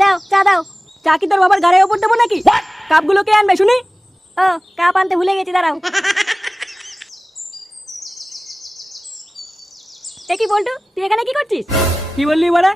দাও চা দাও। চা কি তোর বাবার গাড়ির ওপর দেবো নাকি? কাপগুলো কে আনবে শুনি? ও কাপ আনতে ভুলে গেছি দাঁড়াও। এ কি বলটু তুই এখানে কি করছিস? কি বললি বাড়া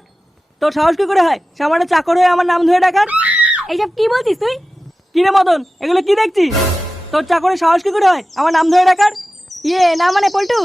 তোর সাহস কি করে হয়? সামান্য চাকর হয়ে আমার নাম ধরে ডাকার? এইসব কি বলছিস তুই? কি রে মদন এগুলো কি দেখছিস? তোর চাকরের সাহস কি করে হয়? আমার নাম ধরে ডাকার? ইয়ে না মানে পল্টু?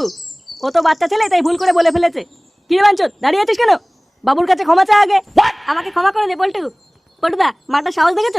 ও তো বাচ্চা ছেলে তাই ভুল করে বলে ফেলেছে। কি রে বাঞ্চত দাঁড়িয়ে আছিস কেন? বাবুর কাছে ক্ষমা চা আগে। আমাকে ক্ষমা করে দে পল্টু। পল্টুদা মাটা সাহস দেখেছ?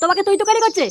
তোমাকে তুই তুকারি করছে।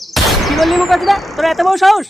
কি বললি মুখাচুদা তোর এত বড় সাহস?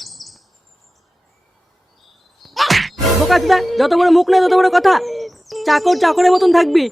বোকাচুদা যত বড় মুখ না তত বড় কথা। চাকর চাকরের মতন থাকবি।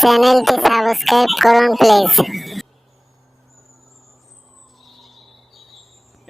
চ্যানেলটি সাবস্ক্রাইব করুন প্লিজ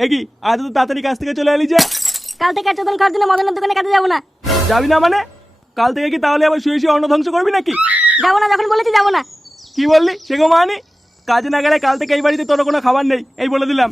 এ কি আজ তো তাড়াতাড়ি কাছ থেকে চলে এলি যে। কাল থেকে চোদন খাওয়ার জন্য মদনের দোকানে কাজে যাব না। যাবি না মানে? কাল থেকে কি তাহলে আবার শুয়ে শুয়ে অন্ন ধ্বংস করবি নাকি? যাব না যখন বলেছি যাব না। কি বললি? সে গো মানি। কাজে না গেলে কাল থেকে এই বাড়িতে তোর কোনো খাবার নেই এই বলে দিলাম।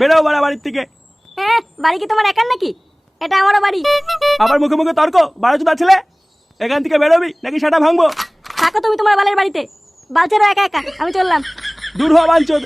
বেরো বাড়া বাড়ির থেকে। হ্যাঁ বাড়ি কি তোমার একার নাকি? এটা আমারও বাড়ি। আবার মুখে মুখে তর্ক বারো চুদা ছেলে? এখান থেকে বেরোবি নাকি সেটা ভাঙবো? থাকো তুমি তোমার বালের বাড়িতে। বালছেরও একা একা আমি চললাম। দূর হওয়া বাঞ্চদ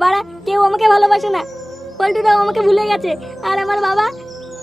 বাড়া, কেউ আমাকে ভালোবাসে না। পল্টুরাও আমাকে ভুলে গেছে। আর আমার বাবা,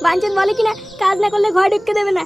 বাঞ্চন বলে কিনা, কাজ না করলে ঘরে ঢুকতে দেবে না।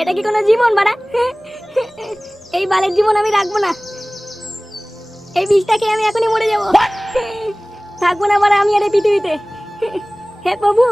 এটা কি কোনো জীবন বাড়া? এই বালের জীবন আমি রাখব না। এই বিষটাকে আমি এখনই মরে যাব। থাকব না বাড়া আমি আর এই পৃথিবীতে। হে প্রভু,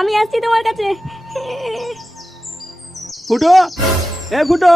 আমি আসছি তোমার কাছে। ফুটো, এ ফুটো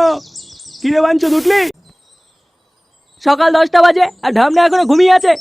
কি রে বাঞ্চদ উঠলি? সকাল দশটা বাজে আর ঢামনা এখনও ঘুমিয়ে আছে।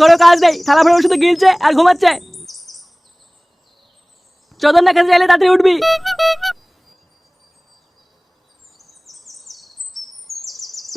কোনো কাজ নেই থালা ফেলে শুধু গিলছে আর ঘুমাচ্ছে। চোদন না খেতে চাইলে তাড়াতাড়ি উঠবি।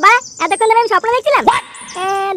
বা এতক্ষণ ধরে আমি স্বপ্ন দেখছিলাম।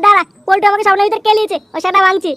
দাঁড়া পল্টু আমাকে স্বপ্নের ভিতরে কেলিয়েছে ও সেটা ভাঙছি।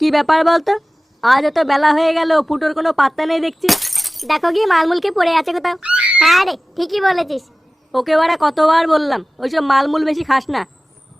কি ব্যাপার বলতো? আজ এত বেলা হয়ে গেল ফুটোর কোনো পাত্তা নেই দেখছি। দেখো কি মালমুলকে পড়ে আছে কোথাও। হ্যাঁ রে ঠিকই বলেছিস। ওকে বারা কতবার বললাম ওইসব মালমূল বেশি খাস না।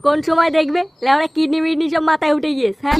কোন সময় দেখবে লেওরা কিডনি মিডনি সব মাথায় উঠে গিয়েছে হ্যাঁ?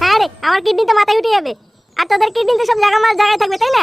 হ্যাঁ রে আমার কিডনি তো মাথায় উঠে যাবে। আর তোদের কিডনি তো সব জায়গা মাল জায়গায় থাকবে তাই না?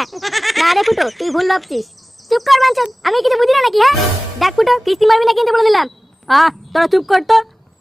না রে ফুটো তুই ভুল ভাবছিস। চুপ কর বাঞ্চন আমি কিছু বুঝি না নাকি হ্যাঁ? দেখ ফুটো কিস্তি মারবি না কিন্তু বলে দিলাম। আহ তোরা চুপ কর তো।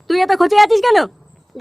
তুই এত খোঁজে আছিস কেন?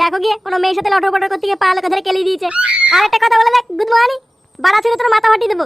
দেখো গিয়ে কোনো মেয়ের সাথে লটর পটর করতে গিয়ে পা লোকে ধরে কেলি দিয়েছে। আর একটা কথা বলে দেখ গুড মর্নিং। বাড়া ছিল তোর মাথা ফাটিয়ে দেবো।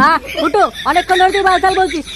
হ্যাঁ ফুটো অনেকক্ষণ ধরে তুই বালতাল বলছিস।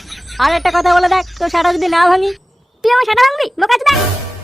আর একটা কথা বলে দেখ তোর সেটা যদি না ভাঙি। তুই আমার সেটা ভাঙবি? মোকাচ্ছে দেখ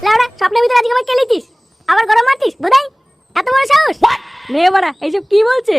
লাউড়া স্বপ্নের ভিতরে আজকে আমাকে কেলিছিস আবার গরম মারছিস বুধাই? এত বড় সাহস? নে বাড়া এইসব কি বলছে?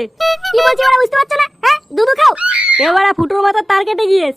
কি বলছি ওরা বুঝতে পারছ না? হ্যাঁ দুধু খাও। এ বাড়া ফুটোর মাথার তার কেটে গিয়েস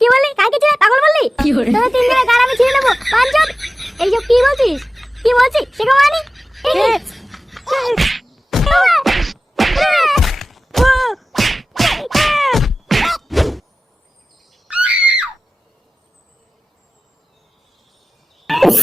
কি বললি? কাকে ছিল পাগল বললি? তোদের তিন দিনের গাল আমি ছিঁড়ে নেব পাঁচজন? এইসব কি বলছিস? কি বলছিস? শেখো মানি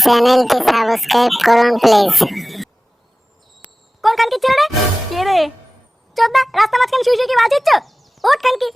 চ্যানেলটি সাবস্ক্রাইব করুন প্লিজ কোন খানকি ছিল রে? কে রে চোদ্দা রাস্তা মাঝখানে শুয়ে শুয়ে কি বাজিচ্ছ? ওঠ খানকি।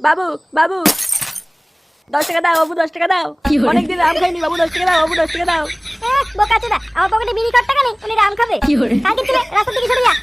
বাবু বাবু। দশ টাকা দাও বাবু দশ টাকা দাও। অনেকদিন আম খাইনি বাবু দশ টাকা দাও বাবু দশ টাকা দাও। বোকা চোদা আমার পকেটে বিড়ি কর টাকা নেই উনি রাম খাবে। খানকি ছিল রাস্তা থেকে সরে যা।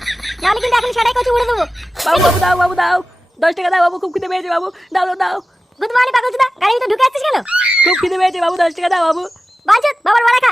নাহলে কিন্তু এখন সেটাই কচু উড়ে দেবো। বাবু বাবু দাও বাবু দাও। দশ টাকা দাও বাবু খুব খিদে পেয়েছে বাবু। দাও দাও। গুড মর্নিং পাগল চোদা। গাড়ির ভিতরে ঢুকে আসছিস কেন? খুব খিদে পেয়েছে বাবু দশ টাকা দাও বাবু। বাঞ্চত বাবার মারা খা।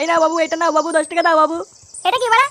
এই নাও বাবু এটা নাও বাবু দশ টাকা দাও বাবু। এটা কি বাড়া?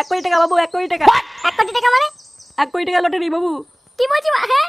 এক কোটি টাকা বাবু এক কোটি টাকা। এক কোটি টাকা মানে? এক কোটি টাকা লটারি বাবু। কি বলছি হ্যাঁ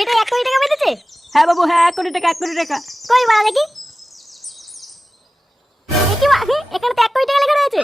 এটা এক কোটি টাকা বেঁধেছে? হ্যাঁ বাবু হ্যাঁ এক কোটি টাকা এক কোটি টাকা। কই বাড়া দেখি? কি হ্যাঁ, এখানে তো এক কোটি টাকা লেখা রয়েছে।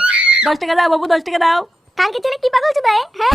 দশ টাকা দাও বাবু দশ টাকা দাও। কালকে ছেলে কি পাগল চোদা হ্যাঁ?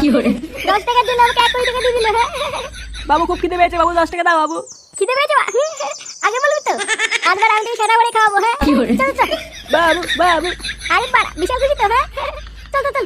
দশ টাকার জন্য আমাকে এক কোটি টাকা দিয়ে দিল হ্যাঁ? বাবু খুব খিদে পেয়েছে বাবু দশ টাকা দাও বাবু। খিদে পেয়েছে হ্যাঁ, আগে বলবি তো? আজবার আমি তোকে সেটা বাড়ি খাওয়াবো হ্যাঁ? চল চল। বাবু বাবু। আরে বাড়া বিশাল খুশি তো হ্যাঁ? চল চল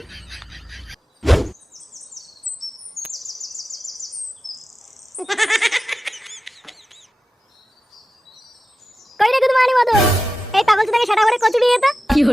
সেটা করে কচুরি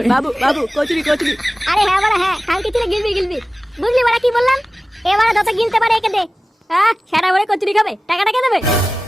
বাবু বাবু কচুরি কচুরি। আরে হ্যাঁ বাড়া হ্যাঁ গিলবি গিলবি বুঝলি বাড়া কি বললাম? এবারে যত গিলতে পারে একে দে। হ্যাঁ সেটা করে কচুরি খাবে। টাকাটা কে দেবে?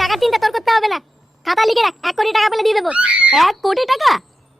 টাকা চিন্তা তোর করতে হবে না। খাতা লিখে রাখ এক কোটি টাকা পেলে দিয়ে দেবো। এক কোটি টাকা?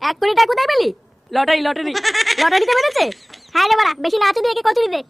এক কোটি টাকা কোথায় পেলি? Lottery lottery. লটারিতে বেড়েছে হ্যাঁ রে বাড়া বেশি নাচু দিয়ে একে কচুরি দে।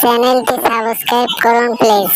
চ্যানেলটি সাবস্ক্রাইব করুন প্লিজ।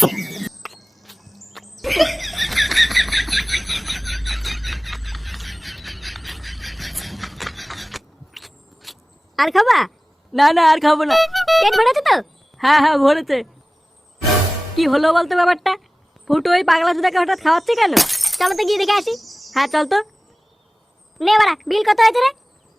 আর খাবা? না না আর খাব না। পেট ভরেছে তো? হ্যাঁ হ্যাঁ ভরেছে। কি হলো বলতো ব্যাপারটা? ফুটো ওই পাগলা চুদাকে হঠাৎ খাওয়াচ্ছে কেন? চলো তো গিয়ে দেখে আসি। হ্যাঁ চল তো। নে বাড়া বিল কত হয়েছে রে?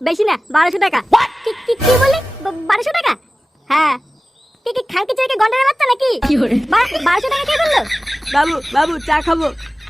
বেশি না বারোশো টাকা। কি কি কি বললি? বারোশো টাকা? হ্যাঁ। কি কি খানকে ছেড়ে গন্ডারের বাচ্চা নাকি? বারোশো টাকা কে বলল? বাবু বাবু চা খাব।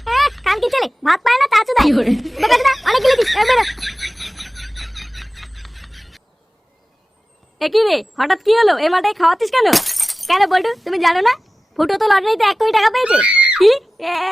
হ্যাঁ কানকে ছেলে ভাত পায় না তা চুদা অনেক গিলে দিস এ কি রে হঠাৎ কি হলো? এই মালটাই খাওয়াচ্ছিস কেন? কেন বলটু তুমি জানো না? ফুটো তো লটারিতে এক কোটি টাকা পেয়েছে। কি?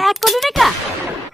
এক কোটি টাকা?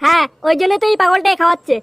হ্যাঁ ওই জন্য তো এই পাগলটাই খাওয়াচ্ছে।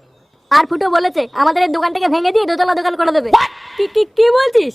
আর ফুটো বলেছে আমাদের এই দোকানটাকে ভেঙে দিয়ে দোতলা দোকান করে দেবে। কি কি কি বলছিস?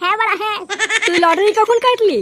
হ্যাঁ বাড়া হ্যাঁ। তুই লটারি কখন কাটলি?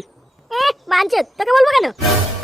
এ বাঞ্চত তোকে বলব কেন?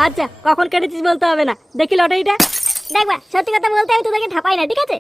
আচ্ছা কখন কেটেছিস বলতে হবে না। দেখি লটারিটা। দেখবা সত্যি কথা বলতে আমি তোদেরকে ঠাপাই না ঠিক আছে?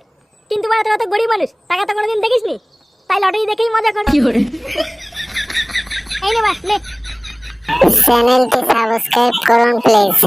কিন্তু বাড়া তোরা তো গরিব মানুষ টাকা তো কোনোদিন দেখিস নি তাই লটারি দেখেই মজা কর? এই নে নে চ্যানেলটি সাবস্ক্রাইব করুন প্লিজ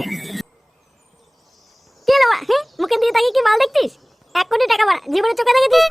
কি হলো বা মুখে দিয়ে তাকিয়ে কি মাল দেখছিস এক কোটি টাকা বাড়া জীবনে চোখে দেখেছিস?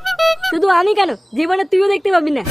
শুধু আমি কেন? জীবনে তুইও দেখতে পাবি না।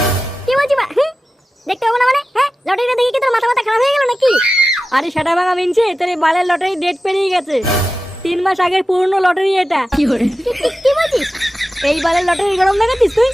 কি বলছি বা দেখতে পাবো না মানে? হ্যাঁ লটারিটা দেখে কি তোর মাথা মাথা খারাপ হয়ে গেল নাকি? আরে সেটা ভাঙা মিনছে তোর এই বালের লটারি ডেট পেরিয়ে গেছে। তিন মাস আগের পুরনো লটারি এটা। কি বলছিস? এই বালের লটারি গরম দেখাচ্ছিস তুই?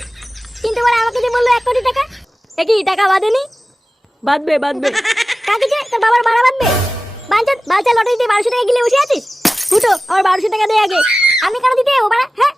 কিন্তু বাড়া আমাকে যে বলল এক কোটি টাকা? একই টাকা বাঁধেনি বাঁধবে বাঁধবে। কাকে যে তোর বাবার ভাড়া বাঁধবে? বাঞ্চত বাচ্চা লটারি দিয়ে বারোশো টাকা গিলে বসে আছিস? ফুটো আমার বারোশো টাকা দে আগে। আমি কেন দিতে যাব? বাড়া হ্যাঁ?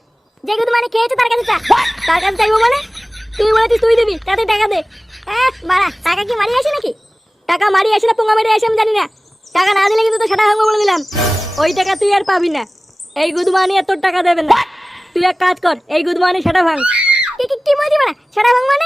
যে গুলো মানে খেয়েছে তার কাছে চা। তার কাছে চাইব মানে? তুই বলেছিস তুই দিবি তাতে টাকা দে। হ্যাঁ বাড়া টাকা কি মারি আসি নাকি? টাকা মারি আসে না পোঙা মেরে আসে আমি জানি না। টাকা না দিলে কিন্তু তো সেটা ভাঙবো বলে দিলাম। ওই টাকা তুই আর পাবি না। এই গুদমানি আর তোর টাকা দেবে না। তুই এক কাজ কর এই গুদমানি সেটা ভাঙ। কি কি কি বলছি বাড়া? সেটা ভাঙ মানে?